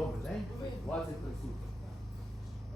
добрий день. 20 присутніх.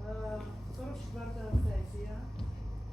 Е, 44 сесія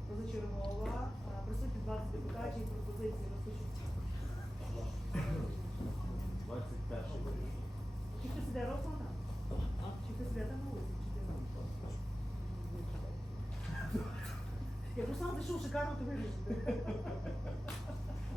позачергова. Е, Присутні 20 депутатів. Пропозиції розпочати. 21 Чи хтось іде Росмана? Чи хтось іде там на вулиці? Чи де Я просто зайшов шикарно, то вирішити.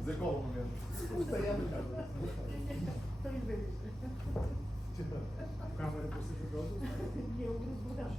З якого моменту? Постоянно кажу. То він вирішить. Камери посити дозвіл? Ні, у Брус Богдан.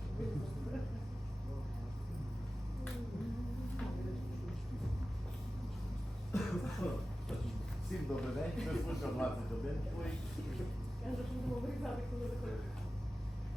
Всім добрий день. Присутня 21. Я вже буду вирізати, коли виходить.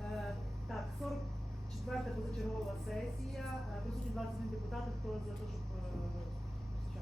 Е, Так, 44-та позачергова сесія. Е, Присутні 21 депутати. Хто за те, щоб е,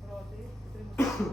проти підтримати?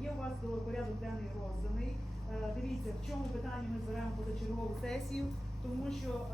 Є у вас до порядок денний розданий. Е, Дивіться, в чому питання ми зберемо позачергову сесію, тому що,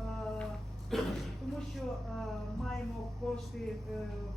е, тому що е, маємо кошти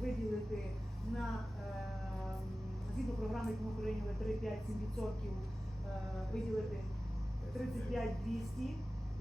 виділити на згідно програми, яку ми прийняли 3-5-7% е, виділити 35 200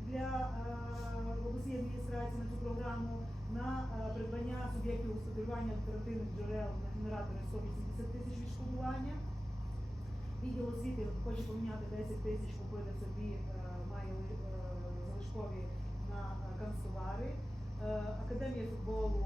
для обласній адміністрації на цю програму на придбання суб'єктів господарювання альтернативних джерел на генератори 180 тисяч. Відділ освіти хоче поміняти 10 тисяч, купити собі, е, має е, залишкові на е, канцтовари. Академія футболу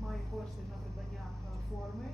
має кошти на придбання форми.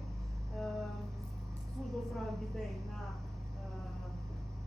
Служба у справах дітей на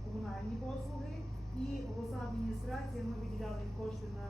комунальні послуги. І обласна адміністрація, ми виділяли кошти на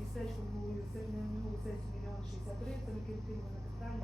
містечко минулу сесію мільйон 63, це ми кинули на капітальні,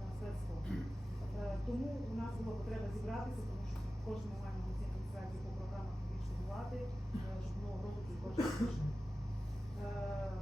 на спецфонд. Е, Тому у нас була потреба зібратися, тому що на цій адміністрації по програмах більше е, щоб року ці кошти. Е,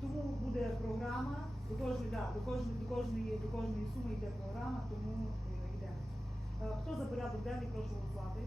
Тому буде програма, до кожної, да, до кожної, до кожної, до кожної суми йде програма, тому йдемо. Хто за порядок денний, прошу голосувати.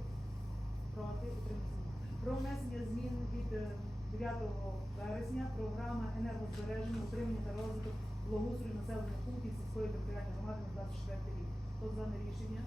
Проти, утриматися. Про внесення змін від е, 9 вересня програма енергозбереження, утримання та розвиток благоустрою населених пунктів сільської територіальної громади на 24 рік. Хто за дане рішення?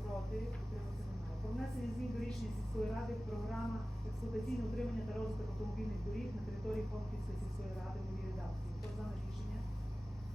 Проти, утриматися немає. Про внесення змін до рішення сільської ради програма експлуатаційне утримання та розвиток автомобільних доріг на території Фонківської сільської ради в редакції. Хто за дане рішення?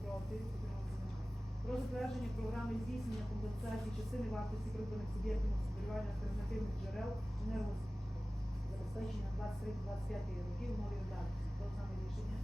Проти, утриматися немає. Про затвердження програми здійснення компенсації частини вартості придбаних суб'єктами господарювання альтернативних джерел енергозабезпечення на 23-25 років в новій редакції. Хто за дане рішення?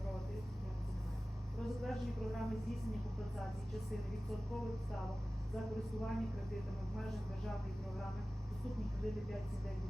Проти, утриматися немає. Про затвердження програми здійснення компенсації частини відсоткових ставок за користування кредитами в межах державної програми доступні кредити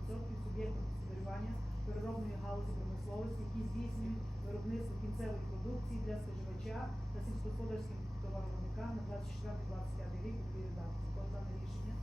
5-7-9% суб'єктам господарювання переробної галузі промисловості, які здійснюють виробництво кінцевої продукції для споживача та сільськогосподарським товаровиробникам на 24-25 рік у редакції. Хто за рішення?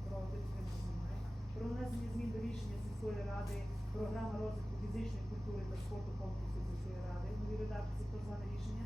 Утриматися немає. Про внесення змін до рішення сільської ради програма розвитку фізичної культури та спорту комплексу сільської ради новій редакції. Хто за рішення?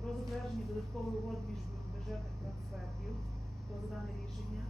Про затвердження додаткових угод між бюджетних трансфертів. Хто за дане рішення?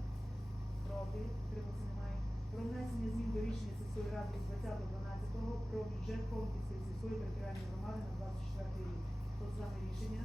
Проти утриматися немає. Про внесення змін до рішення сільської ради від 20.12 про бюджет Комплексної сільської територіальної громади на 24 рік. Хто за дане рішення?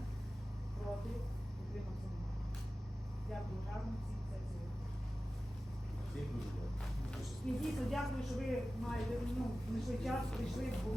Проти утриматися немає. Дякую гарно всім добре. І дійсно дякую, що ви маєте ну, знайшли час, прийшли, бо